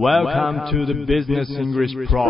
Welcome to the Business English Pro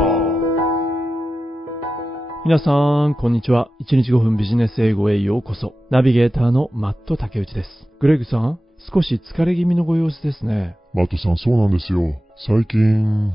皆さん、こんにちは。1日5分ビジネス英語へようこそ。ナビゲーターのマット竹内です。グレグさん、少し疲れ気味のご様子ですね。マットさん、そうなんですよ。最近、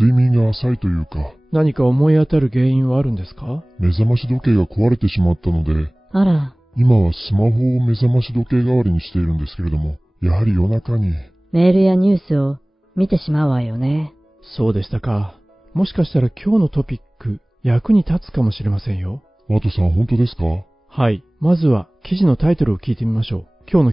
睡眠が浅いというか、何か思い当たる原因はあるんですか？目覚まし時計が壊れてしまったので、あら、今はスマホを目覚まし時計代わりにしているんですけれども、やはり夜中に、メールやニュースを見てしまうわよね。そうでしたか。もしかしたら今日のトピック、役に立つかもしれませんよ。マットさん、本当ですか？はい。まずは、記事のタイトルを聞いてみましょう。今日の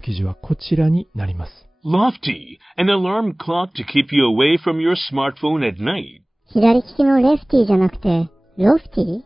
記事はこちらになります。Lofty, an alarm clock to keep you away from your smartphone at night. 左利きのレフティーじゃなくて、ロフティー？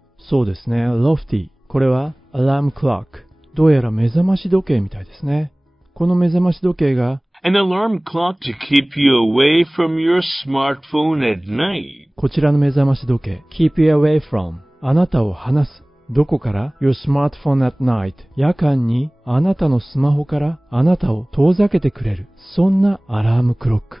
そうですね、Lofty。これは Alarm Clock。どうやら目覚まし時計みたいですね。この目覚まし時計が An alarm clock to keep you away from your smartphone at night. こちらの目覚まし時計 Keep you away from あなたを離す。どこから ?Your smartphone at night 夜間にあなたのスマホからあなたを遠ざけてくれる。そんなアラームクロック。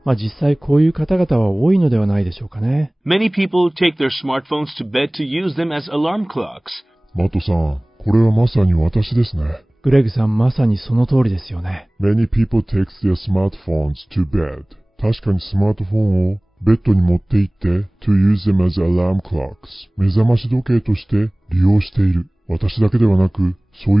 まあ実際こういう方々は多いのではないでしょうかね。Many people take their smartphones to bed to use them as alarm clocks. マットさん、これはまさに私ですね。グレグさんまさにその通りですよね。Many people take their smartphones to bed. 確かにスマートフォンをベッドに持って行って to use them as alarm clocks. 目覚まし時計として利用している。私だけではなく、そう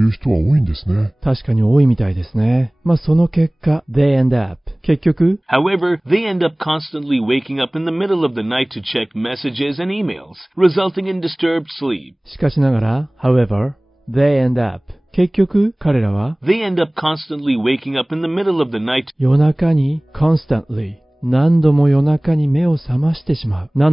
いう人は多いんですね。確かに多いみたいですね。まあその結果、they end up。結局、However, they end up constantly waking up in the middle of the night to check messages and emails, resulting in disturbed sleep. しかしながら、however, they end up。結局、彼らは They end up constantly waking up in the middle of the night 夜中に constantly 何度も夜中に目を覚ましてしまう。何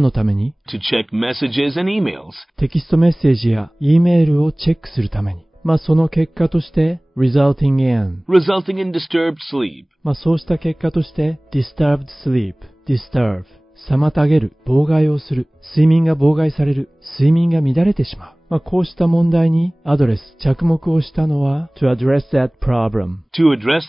のために to check messages and emails. テキストメッセージや E メールをチェックするために。まあその結果として resulting in。resulting in disturbed sleep. まあそうした結果として disturbed sleep。disturb。妨げる。妨害をする。睡眠が妨害される。睡眠が乱れてしまう。まあこうした問題にアドレス、着目をしたのは to address that problem。To address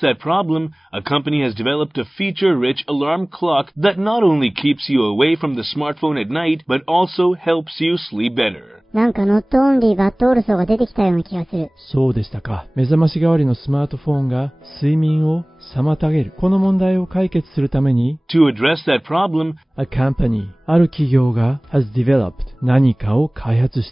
that problem, a company has developed a feature-rich alarm clock that not only keeps you away from the smartphone at night, but also helps you sleep better. なんかノットオンリーバッドオルソが出てきたような気がする。そうでしたか。目覚まし代わりのスマートフォンが睡眠を妨げる。この問題を解決するために、To address that problem, a company、ある企業が has developed 何かを開発し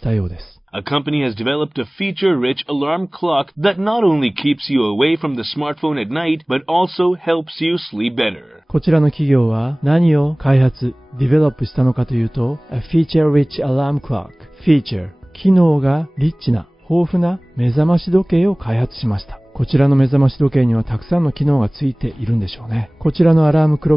たようです。a company has developed a feature-rich alarm clock that not only keeps you away from the smartphone at night, but also helps you sleep better. こちらの企業は何を開発、develop したのかというと、a feature-rich alarm clock。feature、機能がリッチな、豊富な目覚まし時計を開発しました。こちらの目覚まし時計にはたくさんの機能がついているんでしょうね。こちらのアラームクロ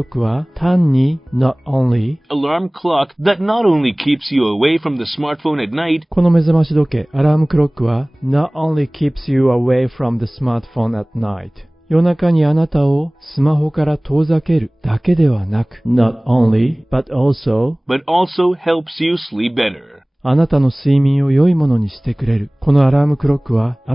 ックは単に not only Alarm clock that not only keeps you away from the smartphone at night, この目覚まし時計、アラームクロックは not only keeps you away from the smartphone at night 夜中にあなたをスマホから遠ざけるだけではなく not only but also but also helps you sleep better. あなたの睡眠を良いものにしてくれる。このアラームクロックはあ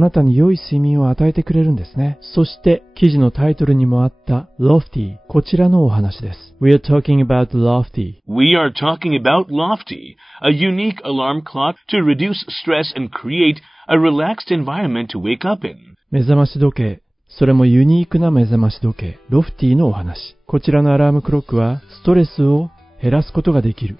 なたに良い睡眠を与えてくれるんですね。そして記事のタイトルにもあった Lofty こちらのお話です。We are talking about Lofty We are talking about Lofty, a unique alarm clock to reduce stress and create a relaxed environment to wake up in. 目覚まし時計、それもユニークな目覚まし時計、ロフティのお話。こちらのアラームクロックは、ストレスを減らすことができる。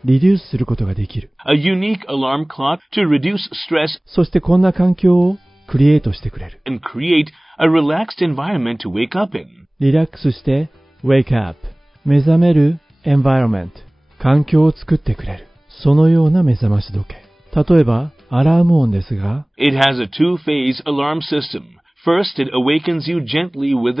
リデュースすることができる。A unique alarm clock to reduce stress そしてこんな環境をクリエイトしてくれる。and create a relaxed environment to wake up in. リラックスして、wake up。目覚める environment。環境を作ってくれる。そのような目覚まし時計。例えば、アラーム音ですが、It has a two-phase alarm system. First, it awakens you gently with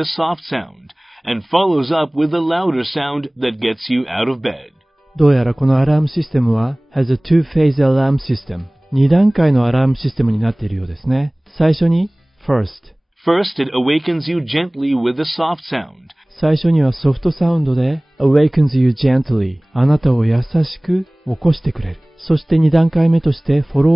a soft sound, and follows up with a louder sound that gets you out of bed. どうやらこのアラームシステムは has a two-phase alarm system。2段階のアラームシステムになっているようですね。最初に first。First, it awakens you gently with a soft sound. 最初にはソフトサウンドで awakens you gently あなたを優しく起こしてくれる。そして2段階目としてフォロ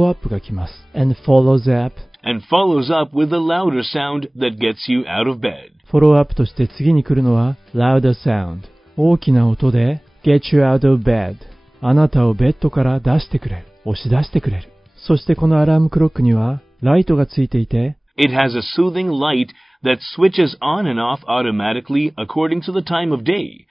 ーアップが来ます。and follows up and follows up with a louder sound that gets you out of bed. フォローアップとして次に来るのは louder sound 大きな音で get you out of bed あなたをベッドから出してくれる。押し出してくれる。そしてこのアラームクロックにはライトがついていて、It has a soothing light that switches on and off automatically according to the time of day,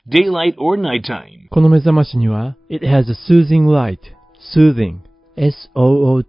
daylight or nighttime. この目覚ましには It has a soothing light soothing S-O-O-T-H-I-N-G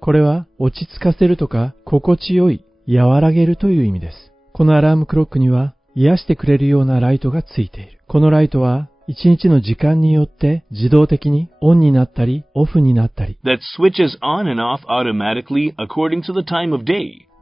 これは落ち着かせるとか心地よい和らげるという意味ですこのアラームクロックには癒してくれるようなライトがついている。このライトは、一日の時間によって自動的にオンになったり、オフになったり。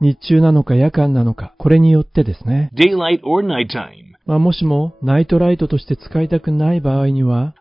日中なのか夜間なのか、これによってですね。まあもしも、ナイトライトとして使いたくない場合には、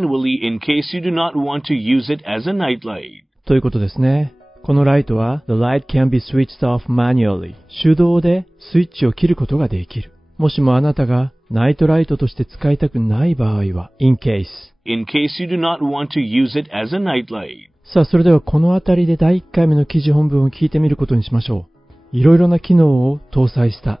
ということですね。このライトは The light can be switched off manually 手動でスイッチを切ることができる。もしもあなたがナイトライトとして使いたくない場合は in case In case you do not want to use it as a nightlight. さあそれではこのあたりで第1回目の記事本文を聞いてみることにしましょう。いろいろな機能を搭載した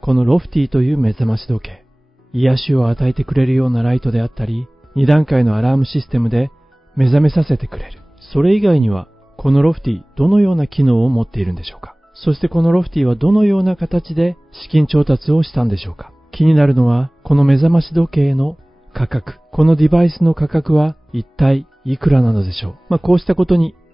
このロフティという目覚まし時計。癒しを与えてくれるようなライトであったり、2段階のアラームシステムで目覚めさせてくれる。それ以外には、このロフティどのような機能を持っているんでしょうか？そしてこのロフティはどのような形で資金調達をしたんでしょうか？気になるのは、この目覚まし時計の価格。このデバイスの価格は一体いくらなのでしょう？まあ、こうしたことに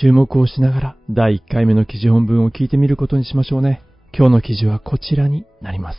注目をしながら第1回目の記事本文を聞いてみることにしましょうね。今日の記事はこちらになります。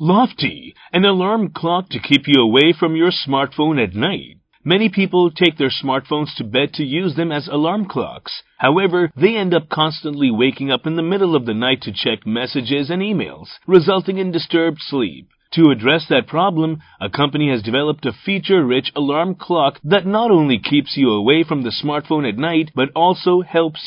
Lofty, an alarm clock to keep you away from your smartphone at night. Many people take their smartphones to bed to use them as alarm clocks. However, they end up constantly waking up in the middle of the night to check messages and emails, resulting in disturbed sleep. To address that problem, a company has developed a feature-rich alarm clock that not only keeps you away from the smartphone at night, but also helps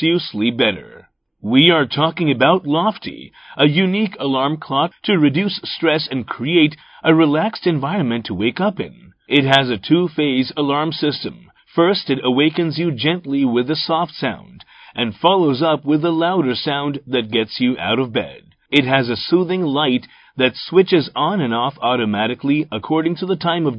you sleep better. We are talking about Lofty, a unique alarm clock to reduce stress and create a relaxed environment to wake up in. It has a two-phase alarm system. First, it awakens you gently with a soft sound, and follows up with a louder sound that gets you out of bed. It has a soothing light that switches on and off automatically according to the time of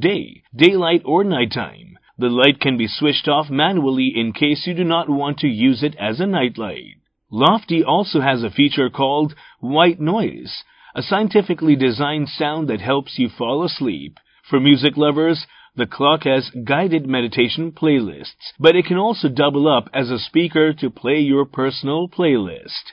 day, daylight or nighttime. The light can be switched off manually in case you do not want to use it as a nightlight. Lofty also has a feature called white noise, a scientifically designed sound that helps you fall asleep. For music lovers, the clock has guided meditation playlists, but it can also double up as a speaker to play your personal playlist.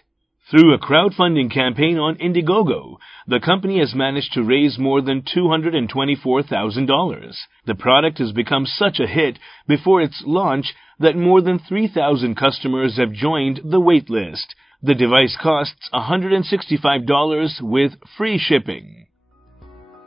Through a crowdfunding campaign on Indiegogo, the company has managed to raise more than $224,000. The product has become such a hit before its launch that more than 3,000 customers have joined the waitlist. The device costs $165 with free shipping.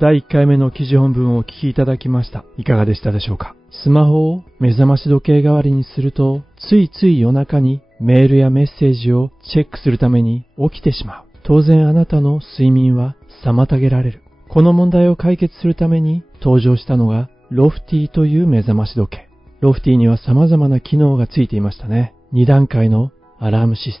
第1回目の記事本文をお聞きいただきました。いかがでしたでしょうか？スマホを目覚まし時計代わりにすると、ついつい夜中にメールやメッセージをチェックするために起きてしまう。当然あなたの睡眠は妨げられる。この問題を解決するために登場したのがロフティという目覚まし時計。ロフティには様々な機能がついていましたね。2段階のアラームシス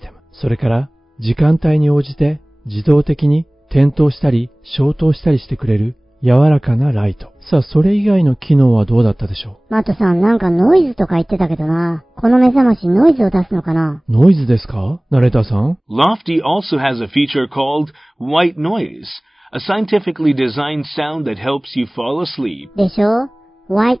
テム。それから時間帯に応じて自動的に点灯したり消灯したりしてくれる柔らかなライト。さあ、それ以外の機能はどうだったでしょマットさん、なんかノイズとか言ってたけどな。この目覚ましノイズを出すのかな？うノイズですか？ナレーターさん？Lofty also has a feature called white noise, a scientifically designed sound that helps you fall asleep. でしょ ?white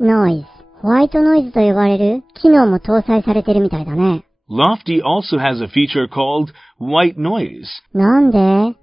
noise。ホワイトノイズと呼ばれる機能も搭載されてるみたいだね。 Loftie also has a feature called white noise. なんで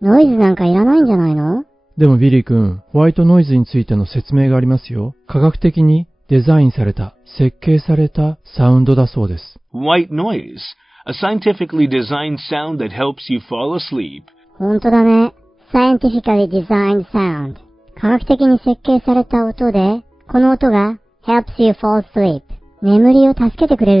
ノイズなんかいらないんじゃないのでもビリー君、ホワイトノイズについての説明がありますよ。科学的にデザインされた、設計されたサウンドだそうです。White noise, a scientifically designed sound that helps you fall asleep. ほんとだね。scientifically designed sound。科学的に設計された音で、この音が helps you fall asleep。眠りを助けてくれる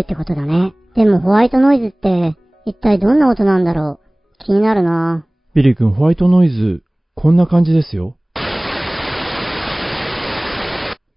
ってことだね。でもホワイトノイズって一体どんな音なんだろう？気になるなビリー君、ホワイトノイズ、こんな感じですよ。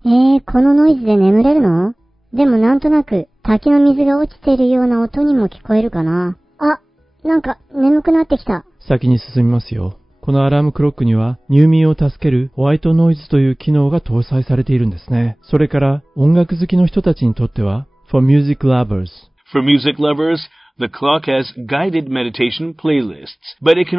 えー、このノイズで眠れるの？でもなんとなく滝の水が落ちているような音にも聞こえるかな。あ、なんか眠くなってきた。先に進みますよ。このアラームクロックには入眠を助けるホワイトノイズという機能が搭載されているんですね。それから音楽好きの人たちにとっては For music lovers For music lovers, the clock has guided meditation playlists, but it can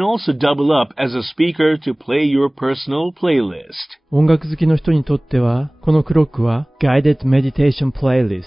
also double up as a speaker to play your personal playlist. 音楽好きの人にとってはこのクロックは Guided Meditation Playlists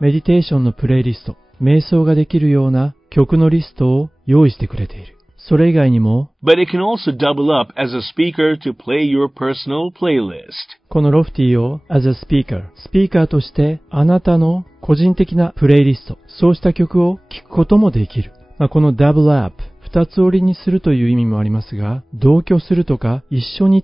メディテーションのプレイリスト瞑想ができるような曲のリストを用意してくれている。 それ以外にも、But it can also double up as a speaker to play your personal playlist. このロフティを as a speaker、スピーカーとしてあなたの個人的なプレイリスト、そうした曲を聴くこともできる。まあ、この double up、二つ折りにするという意味もありますが、同居するとか一緒に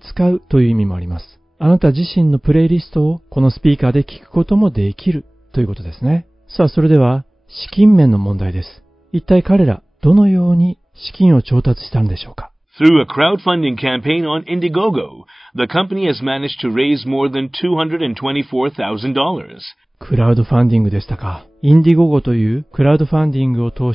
使うという意味もあります。あなた自身のプレイリストをこのスピーカーで聴くこともできるということですね。さあ、それでは資金面の問題です。一体彼ら、どのように資金を調達したんでしょうか Through a crowdfunding campaign on Indiegogo, the company has managed to raise more than $224,000. クラウドファンディングでしたか。インディゴゴというクラウドファンディングを通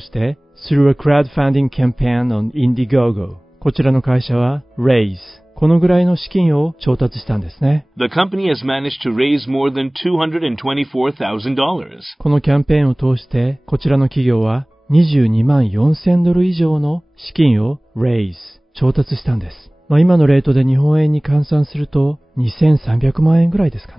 して through a crowdfunding campaign on Indiegogo こちらの会社は raise このぐらいの資金を調達したんですね。The company has managed to raise more than $224,000. このキャンペーンを通してこちらの企業は22万4000ドル以上の資金を raise 調達したんです。まあ今のレートで日本円に換算すると2300万円ぐらいですか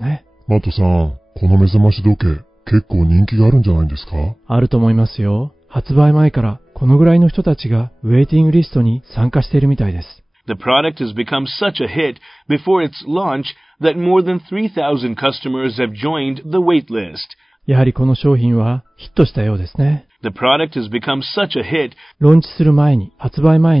ね。マットさん、この目覚まし時計、結構人気があるんじゃないんですか？あると思いますよ。発売前からこのぐらいの人たちがウェイティングリストに参加しているみたいです。The product has become such a hit before its launch that more than 3,000 customers have joined the waitlist. やはりこの商品はヒットしたようですね。The product has become such a hit ローンチする前に、発売前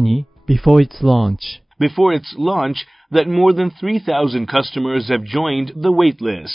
に、before its launch。before its launch that more than 3,000 customers have joined the waitlist.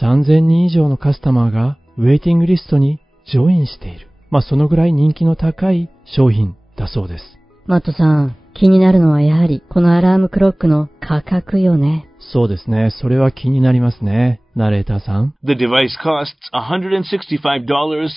3000人以上のカスタマーがウェイティングリストにジョインしている。まあそのぐらい人気の高い商品だそうです。マットさん、気になるのはやはりこのアラームクロックの価格よね。そうですね。それは気になりますね。ナレーターさん。The device costs $165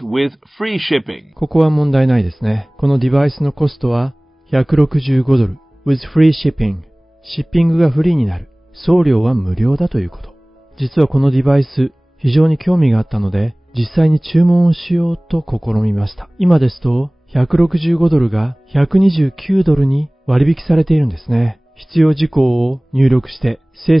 with free shipping. ここは問題ないですね。このデバイスのコストは165ドル with free shipping。シッピングがフリーになる。送料は無料だということ。実はこのデバイス、非常に興味があったので、実際に注文をしようと試みました。今ですと、165ドルが129ドルに割引されているんですね。必要事項を入力して生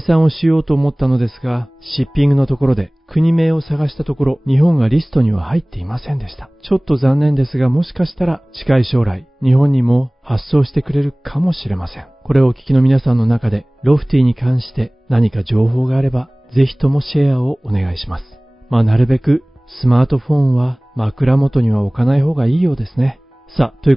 産をしようと思ったのですが、シッピングのところで国名を探したところ、日本がリストには入っていませんでした。ちょっと残念ですが、もしかしたら近い将来、日本にも発送してくれるかもしれません。これをお聞きの皆さんの中で、ロフティに関して何か情報があれば、ぜひともシェアをお願いします。まあ、なるべくスマートフォンは枕元には置かない方がいいようですね。さあ、という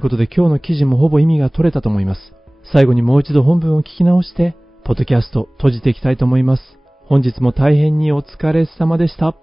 ことで今日の記事もほぼ意味が取れたと思います。最後にもう一度本文を聞き直して、ポッドキャスト閉じていきたいと思います。本日も大変にお疲れ様でした。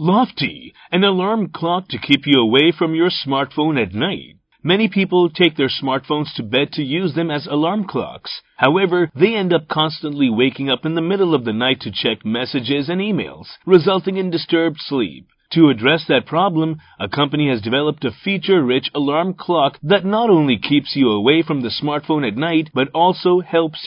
Lofty, an alarm clock to keep you away from your smartphone at night. Many people take their smartphones to bed to use them as alarm clocks. However, they end up constantly waking up in the middle of the night to check messages and emails, resulting in disturbed sleep. To address that problem, a company has developed a feature-rich alarm clock that not only keeps you away from the smartphone at night, but also helps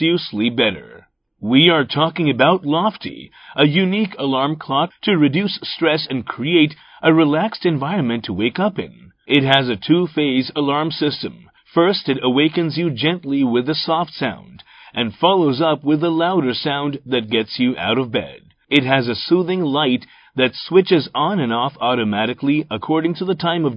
you sleep better. We are talking about Lofty, a unique alarm clock to reduce stress and create a relaxed environment to wake up in. It has a two-phase alarm system. First, it awakens you gently with a soft sound, and follows up with a louder sound that gets you out of bed. It has a soothing light that switches on and off automatically according to the time of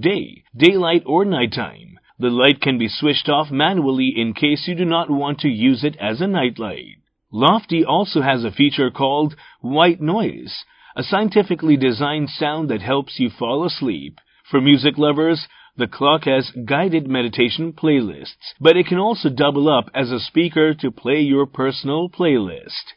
day, daylight or nighttime. The light can be switched off manually in case you do not want to use it as a nightlight. Lofty also has a feature called white noise, a scientifically designed sound that helps you fall asleep. For music lovers, the clock has guided meditation playlists, but it can also double up as a speaker to play your personal playlist.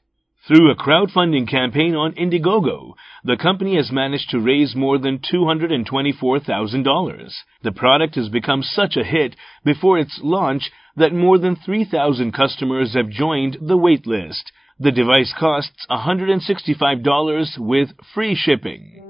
Through a crowdfunding campaign on Indiegogo, the company has managed to raise more than $224,000. The product has become such a hit before its launch that more than 3,000 customers have joined the waitlist. The device costs $165 with free shipping.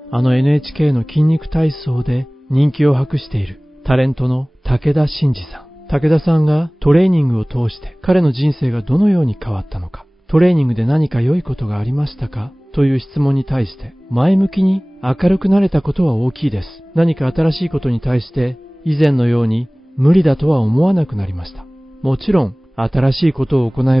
あの NHK の筋肉体操で人気を博しているタレントの武田真治さん。 武田さんがトレーニングを通して彼の人生がどのように変わったのか、 トレーニングで何か良いことがありましたか？という質問に対して前向きに明るくなれたことは大きいです。何か新しいことに対して以前のように無理だとは思わなくなりました。もちろん新しいことを行え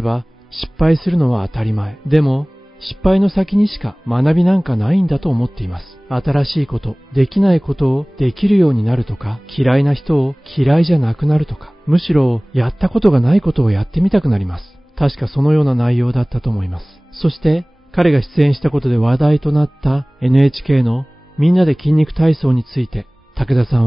ば失敗するのは当たり前。でも失敗の先にしか学びなんかないんだと思っています。新しいこと、できないことをできるようになるとか、嫌いな人を嫌いじゃなくなるとか、むしろやったことがないことをやってみたくなります。確かそのような内容だったと思います。そして彼が出演したことで話題となった NHK のみんなで筋肉体操について、武田さん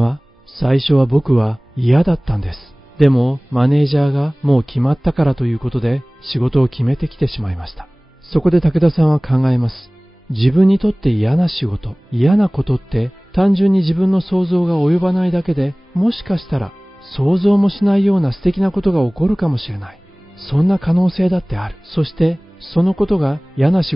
は、最初は僕は嫌だったんです。でも、マネージャーがもう決まったからということで、仕事を決めてきてしまいました。そこで武田さんは考えます。自分にとって嫌な仕事、嫌なことって、単純に自分の想像が及ばないだけで、もしかしたら、想像もしないような素敵なことが起こるかもしれない。そんな可能性だってある。そして、そのことが嫌な仕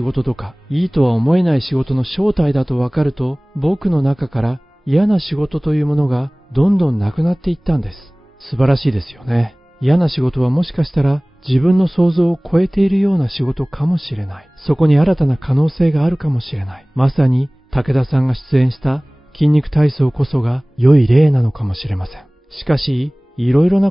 事とか、いいとは思えない仕事の正体だとわかると、僕の中から嫌な仕事というものがどんどんなくなっていったんです。素晴らしいですよね。嫌な仕事はもしかしたら自分の想像を超えているような仕事かもしれない。そこに新たな可能性があるかもしれない。まさに武田さんが出演した筋肉体操こそが良い例なのかもしれません。しかし、いろいろな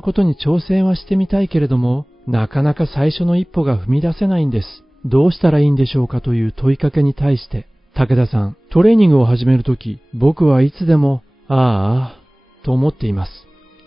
ことに挑戦はしてみたいけれども、なかなか最初の一歩が踏み出せないんです。どうしたらいいんでしょうかという問いかけに対して、武田さん、トレーニングを始めるとき、僕はいつでも、ああ、と思っています。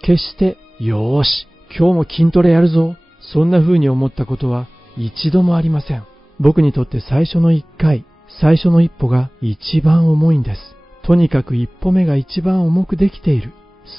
決して、よーし、今日も筋トレやるぞ、そんな風に思ったことは一度もありません。僕にとって最初の一回、最初の一歩が一番重いんです。とにかく一歩目が一番重くできている。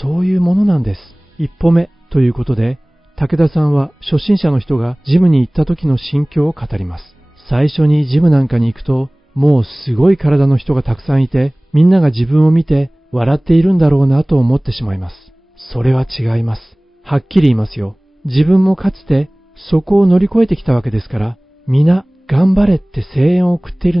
そういうものなんです。一歩目ということで、武田さんは初心者の人がジムに行った時の心境を語ります。最初にジムなんかに行くと、もうすごい体の人がたくさんいて、みんなが自分を見て笑っているんだろうなと思ってしまいます。それは違います。はっきり言いますよ。自分もかつてそこを乗り越えてきたわけですから、皆頑張れって声援を送っている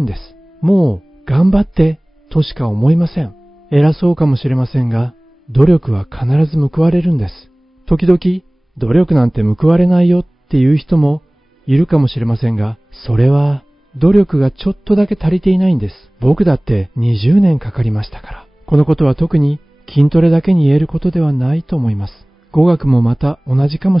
んです。もう頑張ってとしか思いません。偉そうかもしれませんが、努力は必ず報われるんです。時々努力なんて報われないよっていう人もいるかもしれませんが、それは努力がちょっとだけ足りていないんです。僕だって20年かかりましたから。このことは特に筋トレだけに言えることではないと思います。語学もまた同じかも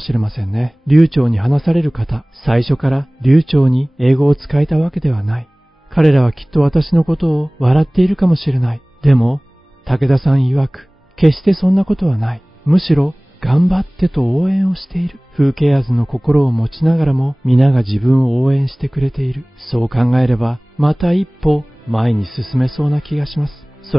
しれませんね。流暢に話される方、最初から流暢に英語を使えたわけではない。彼らはきっと私のことを笑っているかもしれない。でも、武田さん曰く、決してそんなことはない。むしろ頑張ってと応援をしている。風景アズの心を持ちながらも皆が自分を応援してくれている。そう考えれば、また一歩前に進めそうな気がします。そ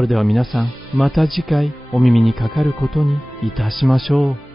れでは皆さん、また次回お耳にかかることにいたしましょう。